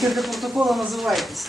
Тільки для протоколу називайтеся.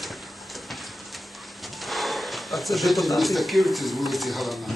А це житель міста Київці з вулиці Галана.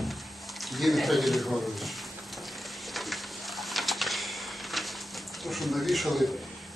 Є Віталій Григорович. То, що навішали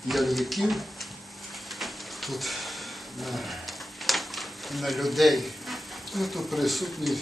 ярликів тут на, на людей. Ну, то присутні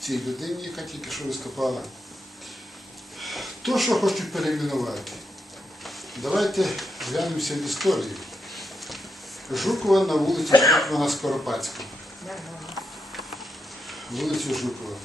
цій людині, яка тільки що виступала. То, що хочуть перейменувати. Давайте глянемося в історію. Жукова на вулиці Жукова Скоропадського. Вулицю Жукова.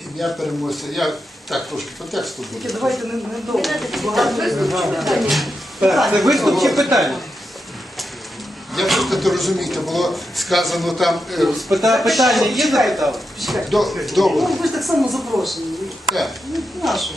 Ім'я переможця. Я так трошки по тексту буду. Давайте не, не довго. Так, це виступ чи питання? Я просто то розумієте, було сказано там е, Пита- Питання є запитали? До, довго. Ну, ви ж так само запрошені. Е, Ну, нашу.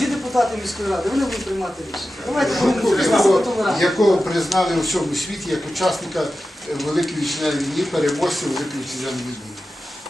Є депутати міської ради, вони будуть приймати рішення. Давайте будемо якого, якого признали у всьому світі як учасника е, Великої вітчизняної війни, переможця Великої вітчизняної війни.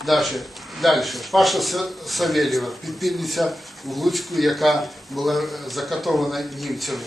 Далі. Далі. Паша Са- Савельєва, підпільниця в Луцьку, яка була е, закатована німцями.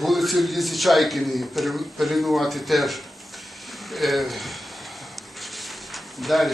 Вулицю Лізі Чайкіної пере- перейменувати теж. Е, Далі.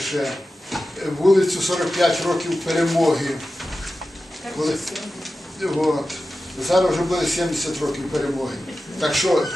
Вулицю 45 років перемоги. Коли, от, зараз вже буде 70 років перемоги. Так що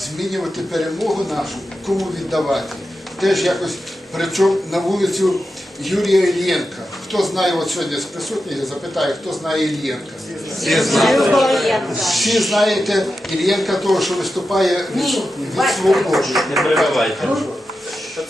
змінювати перемогу нашу, кому віддавати? Теж якось, причому на вулицю Юрія Іллєнка. Хто знає, от сьогодні з присутніх, я запитаю, хто знає Іллєнка? Всі знаєте Іллєнка того, що виступає від, від свободи. Не перебивайте.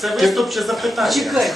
Це виступ чи запитання? Чекайте.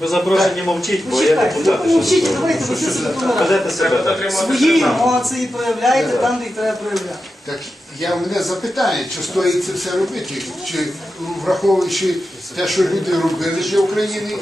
Ви запрошені мовчіть, бо я. Ну, депутат. помовчіть, давайте ви себе. Ведете себе. дотримуватися Свої емоції проявляйте там, де їх треба проявляти. Так я в мене запитання, чи стоїть це все робити, чи враховуючи те, що люди робили для України,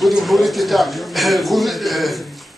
будемо говорити так, вули- е,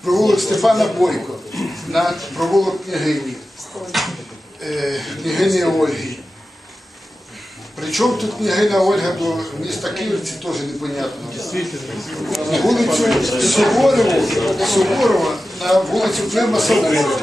провулок Стефана Бойко, на провулок княгині, е, княгині Ольги. Причому тут княгиня Ольга до міста Київці теж непонятно. Вулицю Суворову, Суворова на вулицю Клима Суворова.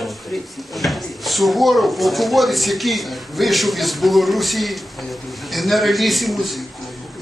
Суворов, полководець, який вийшов із Білорусі, генералісімус,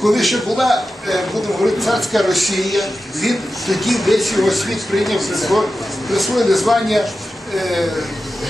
коли ще була, е, будемо говорити, царська Росія, він тоді весь його світ прийняв, присво- присвоїли звання е,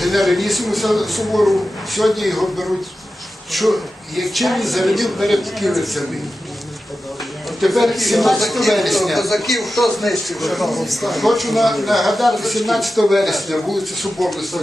генералісімуса Суворову, сьогодні його беруть. Що, як чим він зарядив перед? От Тепер 17 вересня. Козаків хто знищив? Хочу на- нагадати 17 вересня, вулиця Соборності.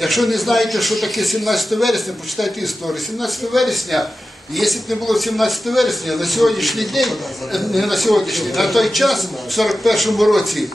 Якщо не знаєте, що таке 17 вересня, почитайте історію. 17 вересня, якщо б не було 17 вересня, на сьогоднішній день, е, не на сьогоднішній, на той час, в 41-му році,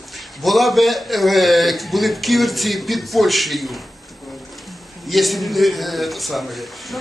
була би, е, були б ківерці під Польщею. Якщо не е, те саме.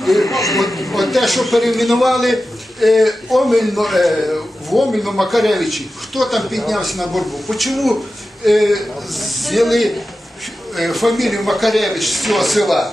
І от, от те, що перейменували е, Омельно, е, в Омельно Макаревичі, хто там піднявся на борьбу? Чому е, зняли е, фамілію Макаревич з цього села?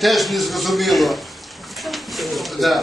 Теж не зрозуміло. Да.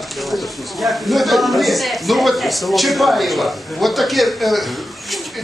Ну, так, ні, ну от Чапаєва, от таке, е,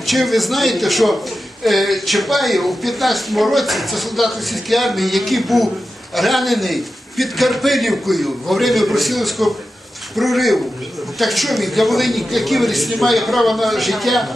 чи ви знаєте, що е, Чапаєв у 15-му році, це солдат російської армії, який був ранений під Карпилівкою во время Брусилівського прориву. Так що він для Волині, для Ківеріс не має права на життя?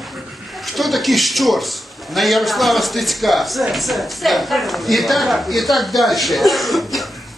Хто такий Щорс? На Ярослава Стецька. Все, все. І так, і так далі.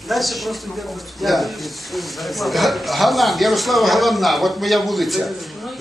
Далі просто йде. Галан, Ярослава Галанна, от моя вулиця.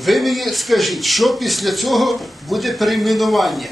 Ви мені скажіть, що після цього буде перейменування?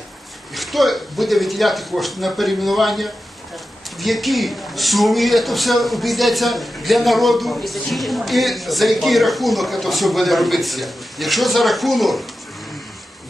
Хто буде виділяти кошти на перейменування? В якій сумі це все обійдеться для народу? І за який рахунок це все буде робитися? Якщо за рахунок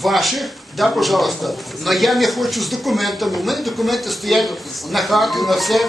ваших, да, пожалуйста, але я не хочу з документами. У мене документи стоять на хату, на все,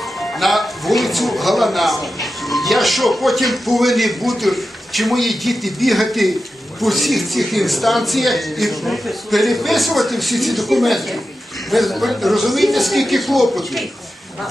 на вулицю Галана. Я що, потім повинен бути, чи мої діти бігати по всіх цих інстанціях і переписувати всі ці документи? Ви розумієте, скільки клопоту?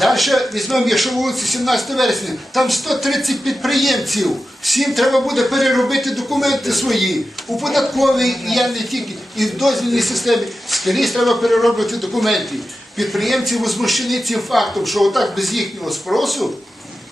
Далі візьмемо, якщо вулиці 17 вересня, там 130 підприємців. Всім треба буде переробити документи свої. У податковій, і я не тільки, і в дозвільній системі. Скрізь треба перероблювати документи. Підприємці возмущені цим фактом, що отак без їхнього спросу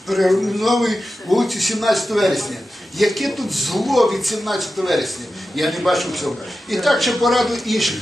перейменовують вулицю 17 вересня. Яке тут зло від 17 вересня? Я не бачу в цьому. І так ще пораду інших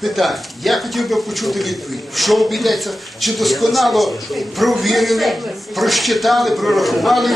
питань. Я хотів би почути відповідь, що обійдеться, чи досконало провірили, просчитали, прорахували.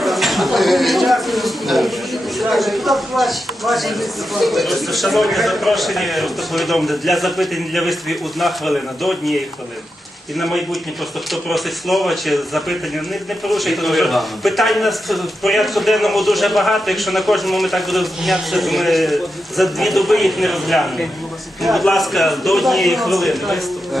Шановні запрошені, повідомити, для запитань, для виступів одна хвилина, до однієї хвилини. І на майбутнє просто хто просить слова чи запитання, не, не порушуйте. Тому що питань у нас в порядку денному дуже багато. Якщо на кожному ми так будемо зупинятися, то ми за дві доби їх не розглянемо. Тому, будь ласка, до однієї хвилини виступ. Е,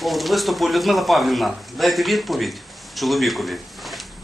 По поводу виступу Людмила Павлівна, дайте відповідь чоловікові.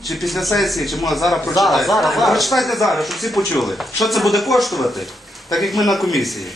Чи після сесії, чи може зараз прочитайте? зараз, зараз. Прочитайте зараз, щоб всі почули. Що це буде коштувати, так як ми на комісії.